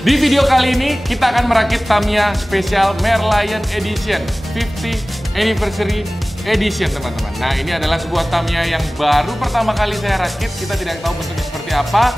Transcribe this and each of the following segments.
Di video kali ini kita akan merakit Tamiya Special Merlion Edition 50 Anniversary Edition teman-teman. Nah ini adalah sebuah Tamiya yang baru pertama kali saya rakit. Kita tidak tahu bentuknya seperti apa.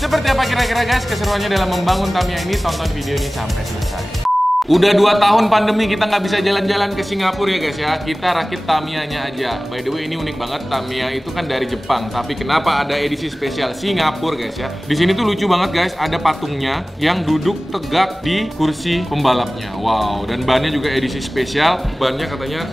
Seperti apa kira-kira guys keseruannya dalam membangun Tamiya ini? Tonton video ini sampai selesai. Udah 2 tahun pandemi kita nggak bisa jalan-jalan ke Singapura ya guys ya. Kita rakit Tamiya-nya aja. By the way ini unik banget Tamiya itu kan dari Jepang. Tapi kenapa ada edisi spesial Singapura guys ya? Di sini tuh lucu banget guys. Ada patungnya yang duduk tegak di kursi pembalapnya. Wow. Dan bannya juga edisi spesial. Bannya katanya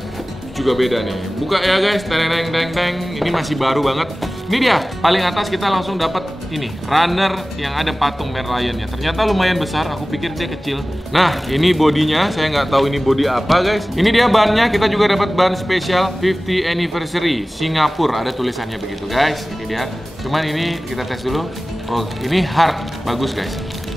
juga beda nih. Buka ya guys. Teng teng teng. Ini masih baru banget. Ini dia, paling atas kita langsung dapat ini, runner yang ada patung Merlionnya. Ternyata lumayan besar, aku pikir dia kecil. Nah, ini bodinya, saya nggak tahu ini body apa guys. Ini dia bannya, kita juga dapat ban spesial 50 anniversary Singapura. Ada tulisannya begitu guys, ini dia. Cuman ini kita tes dulu. Oh, ini hard, bagus guys.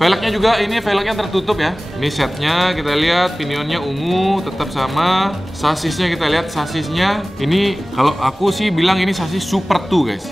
Velgnya juga ini velgnya tertutup ya. Ini setnya kita lihat pinionnya ungu tetap sama. Sasisnya kita lihat sasisnya ini kalau aku sih bilang ini sasis Super 2 guys.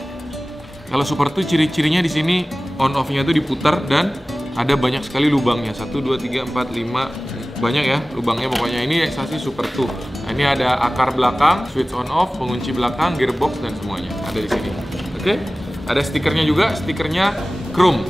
Kalau Super 2 ciri-cirinya di sini on off-nya tuh diputar dan ada banyak sekali lubangnya. 1 2 3 4 5 banyak ya lubangnya pokoknya ini sasis Super 2. Nah, ini ada akar belakang, switch on off, pengunci belakang, gearbox dan semuanya ada di sini. Oke. Ada stikernya juga, stikernya chrome.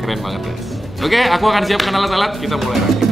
Keren banget guys. Oke, aku akan siapkan alat-alat, kita mulai rakit.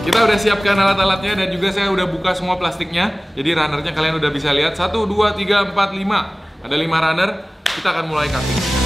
Kita udah siapkan alat-alatnya dan juga saya udah buka semua plastiknya. Jadi runnernya kalian udah bisa lihat. 1, 2, 3, 4, 5. Ada 5 runner, kita akan mulai cutting.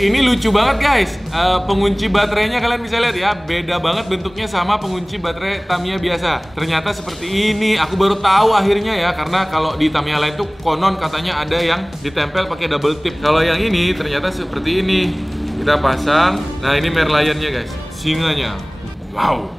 Ini lucu banget guys. Uh, pengunci baterainya kalian bisa lihat ya, beda banget bentuknya sama pengunci baterai Tamiya biasa. Ternyata seperti ini. Aku baru tahu akhirnya ya, karena kalau di Tamiya lain tuh konon katanya ada yang ditempel pakai double tip. Kalau yang ini ternyata seperti ini. Kita pasang. Nah ini Merlionnya guys, singanya. Wow.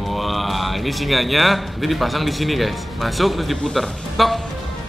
Wah, ini singanya. Nanti dipasang di sini guys. Masuk terus diputer. Tok.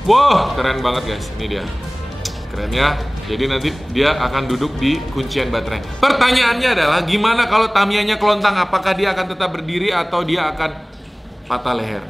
Wow, keren banget guys. Ini dia. Keren ya. Jadi nanti dia akan duduk di kuncian baterai. Pertanyaannya adalah gimana kalau Tamiya-nya kelontang? Apakah dia akan tetap berdiri atau dia akan patah leher?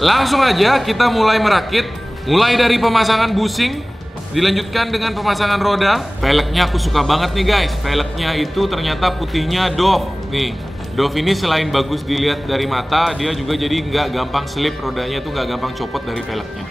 Langsung aja kita mulai merakit. Mulai dari pemasangan busing, dilanjutkan dengan pemasangan roda. Velgnya aku suka banget nih guys. Velgnya itu ternyata putihnya Dove. Nih, Dove ini selain bagus dilihat dari mata, dia juga jadi nggak gampang slip rodanya tuh nggak gampang copot dari velgnya.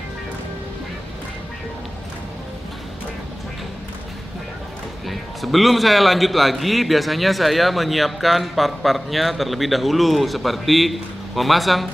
Sebelum saya lanjut lagi, biasanya saya menyiapkan part-partnya terlebih dahulu seperti memasang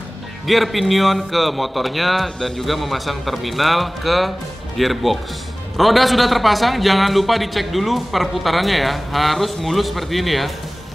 gear pinion ke motornya dan juga memasang terminal ke gearbox. Roda sudah terpasang, jangan lupa dicek dulu perputarannya ya. Harus mulus seperti ini ya.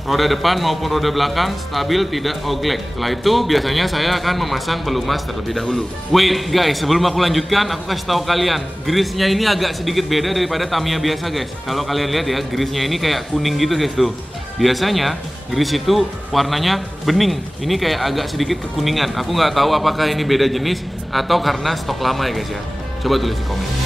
Roda depan maupun roda belakang stabil tidak oglek. Setelah itu biasanya saya akan memasang pelumas terlebih dahulu. Wait guys, sebelum aku lanjutkan, aku kasih tahu kalian, grease-nya ini agak sedikit beda daripada Tamiya biasa guys. Kalau kalian lihat ya, grease-nya ini kayak kuning gitu guys tuh. Biasanya grease itu warnanya bening. Ini kayak agak sedikit kekuningan. Aku nggak tahu apakah ini beda jenis atau karena stok lama ya guys ya. Coba tulis di komen.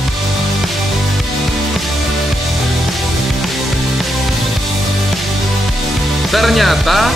Ternyata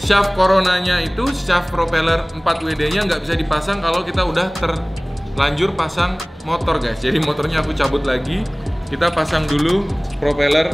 shaft coronanya itu shaft propeller 4WD-nya nggak bisa dipasang kalau kita udah terlanjur pasang motor guys. Jadi motornya aku cabut lagi. Kita pasang dulu propeller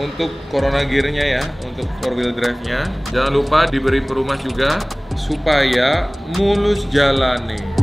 untuk corona gear-nya ya, untuk four wheel drive-nya. Jangan lupa diberi perumas juga supaya mulus jalan.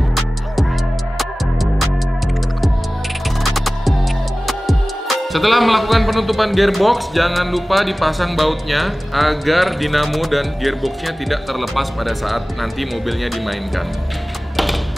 Setelah melakukan penutupan gearbox, jangan lupa dipasang bautnya agar dinamo dan gearboxnya tidak terlepas pada saat nanti mobilnya dimainkan.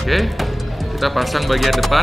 Oke, kita pasang bagian depan.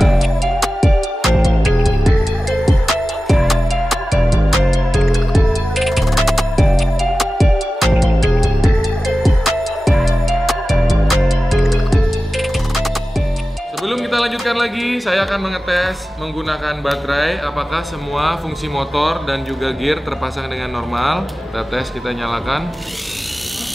Lagi, saya akan mengetes menggunakan baterai apakah semua fungsi motor dan juga gear terpasang dengan normal. Kita tes, kita nyalakan.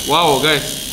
Wow, guys.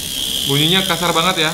Bunyinya kasar banget ya.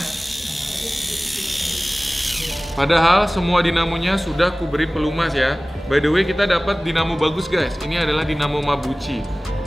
Padahal semua dinamonya sudah kuberi pelumas ya. By the way, kita dapat dinamo bagus guys. Ini adalah dinamo Mabuchi,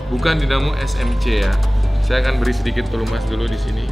bukan dinamo SMC ya. Saya akan beri sedikit pelumas dulu di sini.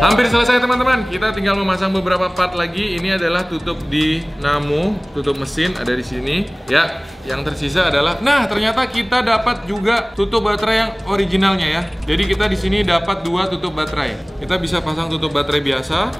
Hampir selesai teman-teman. Kita tinggal memasang beberapa part lagi. Ini adalah tutup di namo, tutup mesin ada di sini. Ya, yang tersisa adalah Nah, ternyata kita dapat juga tutup baterai yang originalnya ya. Jadi kita di sini dapat dua tutup baterai. Kita bisa pasang tutup baterai biasa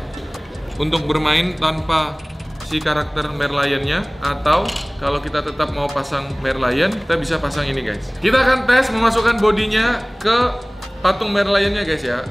untuk bermain tanpa si karakter Merlion-nya atau kalau kita tetap mau pasang Merlion, kita bisa pasang ini guys. Kita akan tes memasukkan bodinya ke patung Merlion-nya guys ya.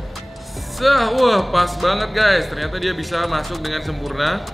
Sah, wah pas banget guys. Ternyata dia bisa masuk dengan sempurna.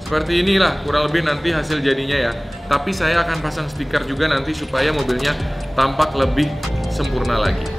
Seperti inilah kurang lebih nanti hasil jadinya ya. Tapi saya akan pasang stiker juga nanti supaya mobilnya tampak lebih sempurna lagi.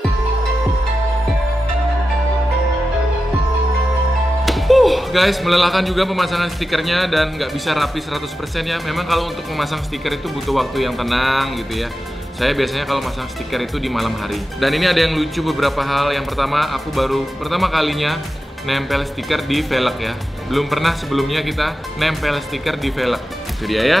Guys, melelahkan juga pemasangan stikernya dan nggak bisa rapi 100% ya. Memang kalau untuk memasang stiker itu butuh waktu yang tenang gitu ya. Saya biasanya kalau masang stiker itu di malam hari. Dan ini ada yang lucu beberapa hal. Yang pertama, aku baru pertama kalinya nempel stiker di velg ya. Belum pernah sebelumnya kita nempel stiker di velg. Itu dia ya.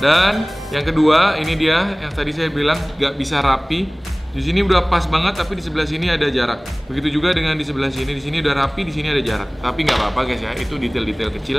Dan yang kedua, ini dia yang tadi saya bilang nggak bisa rapi di sini udah pas banget, tapi di sebelah sini ada jarak. Begitu juga dengan di sebelah sini. Di sini udah rapi, di sini ada jarak. Tapi nggak apa-apa guys ya, itu detail-detail kecil.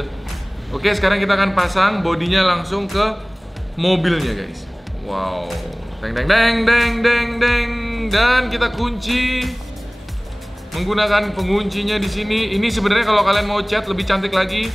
Oke, sekarang kita akan pasang bodinya langsung ke mobilnya guys. Wow, deng deng deng deng deng deng dan kita kunci menggunakan penguncinya di sini. Ini sebenarnya kalau kalian mau cat lebih cantik lagi,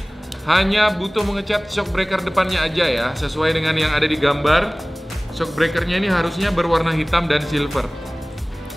hanya butuh mengecat shock breaker depannya aja ya, sesuai dengan yang ada di gambar shock breakernya ini harusnya berwarna hitam dan silver.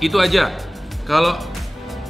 Itu aja. Kalau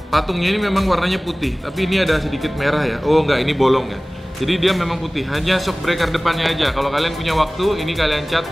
patungnya ini memang warnanya putih tapi ini ada sedikit merah ya. Oh enggak ini bolong ya. Jadi dia memang putih hanya shock breaker depannya aja. Kalau kalian punya waktu ini kalian cat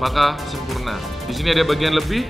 maka sempurna. Di sini ada bagian lebih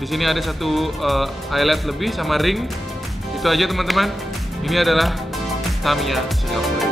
di sini ada satu uh, eyelet lebih sama ring. Itu aja teman-teman. Ini adalah Tamiya Singapura